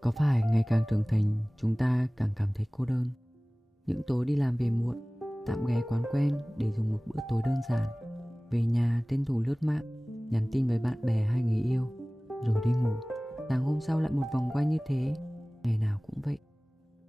có phải ngày càng trưởng thành, chúng ta càng cảm thấy cô đơn? Những tối đi làm về muộn, tạm ghé quán quen để dùng một bữa tối đơn giản. Về nhà tên thủ lướt mạng, nhắn tin với bạn bè hay người yêu, rồi đi ngủ. Sáng hôm sau lại một vòng quay như thế, ngày nào cũng vậy.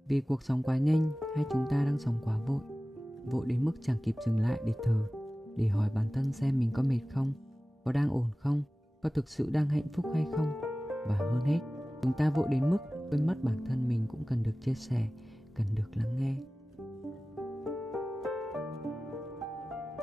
Vì cuộc sống quá nhanh hay chúng ta đang sống quá vội vội đến mức chẳng kịp dừng lại để thở, để hỏi bản thân xem mình có mệt không, có đang ổn không, có thực sự đang hạnh phúc hay không, và hơn hết chúng ta vội đến mức quên mất bản thân mình cũng cần được chia sẻ, cần được lắng nghe.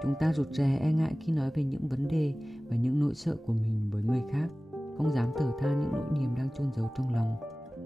Chúng ta rụt rè e ngại khi nói về những vấn đề và những nỗi sợ của mình với người khác. Không dám thở than những nỗi niềm đang chôn giấu trong lòng.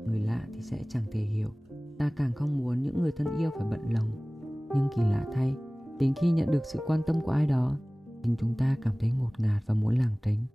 Người lạ thì sẽ chẳng thể hiểu. Ta càng không muốn những người thân yêu phải bận lòng. Nhưng kỳ lạ thay, đến khi nhận được sự quan tâm của ai đó thì chúng ta cảm thấy ngột ngạt và muốn lảng tránh.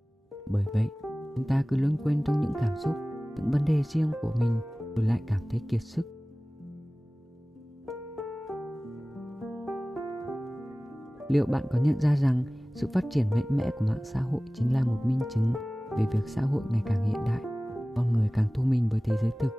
Bởi vậy, chúng ta cứ luôn quên trong những cảm xúc những vấn đề riêng của mình, rồi lại cảm thấy kiệt sức. Liệu bạn có nhận ra rằng sự phát triển mạnh mẽ của mạng xã hội chính là một minh chứng về việc xã hội ngày càng hiện đại, con người càng thu mình với thế giới thực?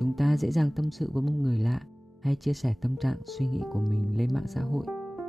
Chúng ta dễ dàng tâm sự với một người lạ hay chia sẻ tâm trạng, suy nghĩ của mình lên mạng xã hội,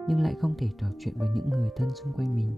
nhưng lại không thể trò chuyện với những người thân xung quanh mình.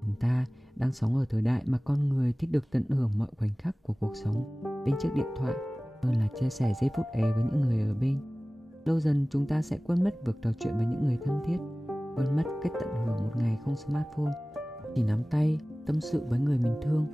Chúng ta đang sống ở thời đại mà con người thích được tận hưởng mọi khoảnh khắc của cuộc sống. Bên chiếc điện thoại, hơn là chia sẻ giây phút ấy với những người ở bên. Lâu dần chúng ta sẽ quên mất việc trò chuyện với những người thân thiết, quên mất cách tận hưởng một ngày không smartphone. Chỉ nắm tay, tâm sự với người mình thương.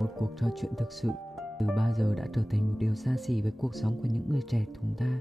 Một cuộc trò chuyện thực sự từ bao giờ đã trở thành một điều xa xỉ với cuộc sống của những người trẻ chúng ta.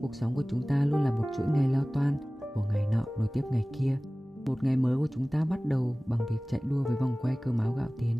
Cuộc sống của chúng ta luôn là một chuỗi ngày lao toan của ngày nọ nối tiếp ngày kia một ngày mới của chúng ta bắt đầu bằng việc chạy đua với vòng quay cơm áo gạo tiền,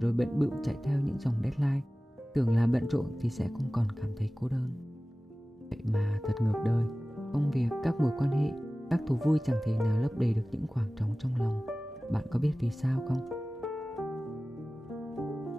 rồi bận bự chạy theo những dòng deadline. Tưởng là bận rộn thì sẽ không còn cảm thấy cô đơn. Vậy mà thật ngược đời, công việc, các mối quan hệ, các thú vui chẳng thể nào lấp đầy được những khoảng trống trong lòng. Bạn có biết vì sao không?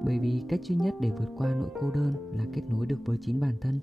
Bởi vì cách duy nhất để vượt qua nỗi cô đơn là kết nối được với chính bản thân.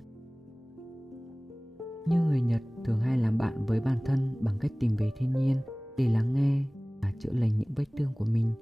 Như người nhật thường hay làm bạn với bản thân bằng cách tìm về thiên nhiên để lắng nghe và chữa lành những vết thương của mình,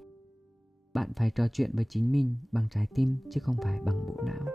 bạn phải trò chuyện với chính mình bằng trái tim chứ không phải bằng bộ não.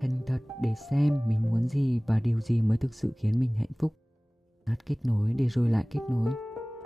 Thành thật, để xem mình muốn gì và điều gì mới thực sự khiến mình hạnh phúc. Ngắt kết nối để rồi lại kết nối.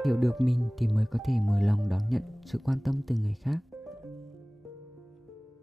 Hiểu được mình thì mới có thể mở lòng đón nhận sự quan tâm từ người khác.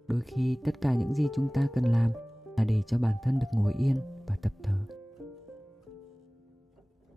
Đôi khi, tất cả những gì chúng ta cần làm là để cho bản thân được ngồi yên và tập thở.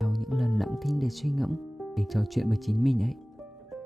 Sau những lần lặng thinh để suy ngẫm để trò chuyện với chính mình ấy.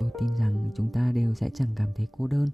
Tôi tin rằng chúng ta đều sẽ chẳng cảm thấy cô đơn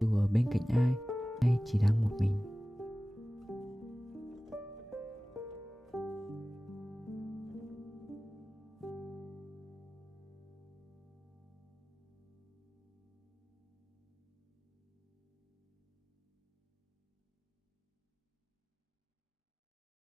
dù ở bên cạnh ai, hay chỉ đang một mình.